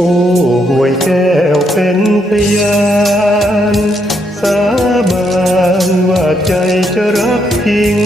อ้ห่วยแก้วเป็นพยานสาบานว่าใจจะรักจริง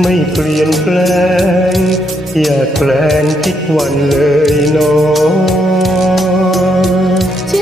ไม่เปลี่ยนแปลง อย่าแกล้งคิดวันเลยเน้องใจ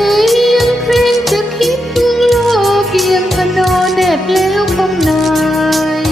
ยังเคร่งจะคิดเพื่อโลกเพียงพนอแนบแล้วคำนาย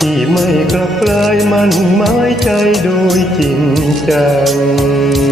ที่ไม่กลับกลายมันหมายใจโดยจริงจังเหลือจะ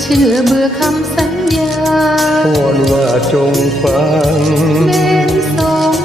เชื่อเบื่อคำสัญญาวอนว่าจงฟังเม้นสม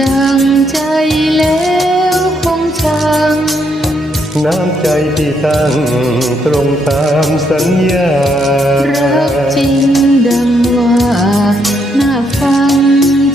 ดังใจแล้วคงชัง น้ำใจที่ตั้งตรงตามสัญญา รักจริงดังว่า น่าฟัง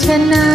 ชนา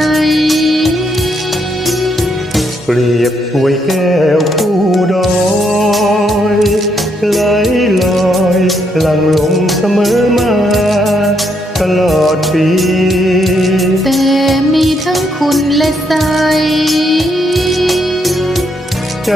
หลังลงเสมอมา ตลอดปี แต่มีทั้งคุณและใส ใจ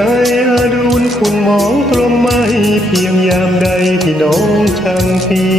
อาดูนคุณมองกลมไม่เพียงยามใดที่น้องช่างพี่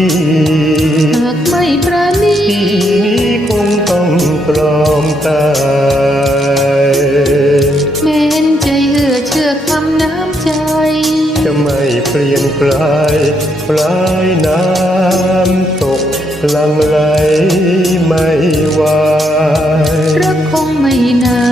หากไม่ประนีที่นี้คงต้องปลอมตายเม้นใจเอื้อเชื่อคำน้ำใจ จะไม่เปลี่ยนกลาย ปลายน้ำตกหลังไหลไม่ไหวรักคงไม่นา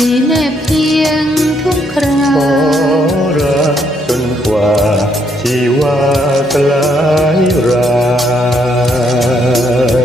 ยแนบเพียงทุกคราขอรักจนกว่าชีวากลายราง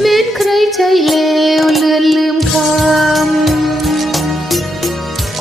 เม้นใครใจเลวเลือนลืมค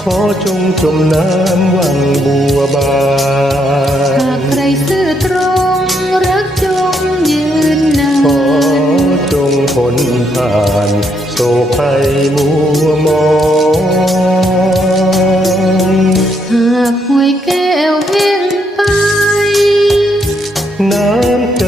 ขอจงจมน้ำวังบัวบาำหากน จงพ้นผ่านโศกภัยมัวมองหากหวยแก้วเห็นไป น้ำใจ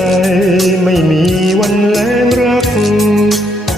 ไม่มีวันแล้งรัก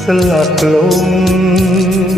สลักลง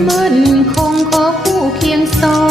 มันคงขอคู่เคียงสอ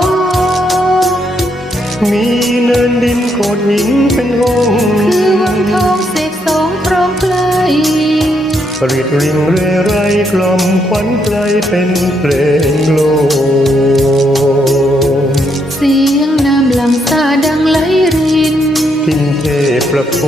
งมีเนินดินโขดหินเป็นห้อง ริดริงเรไรกล่อมควันไกลเป็นเพลงโลมเสียงน้ำหลังสาดังไหลรินพินเทพประโค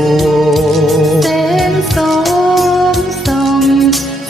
แสงสมส่อง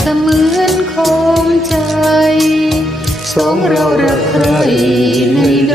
เสมือนโคมใจ สองเรารักใครในด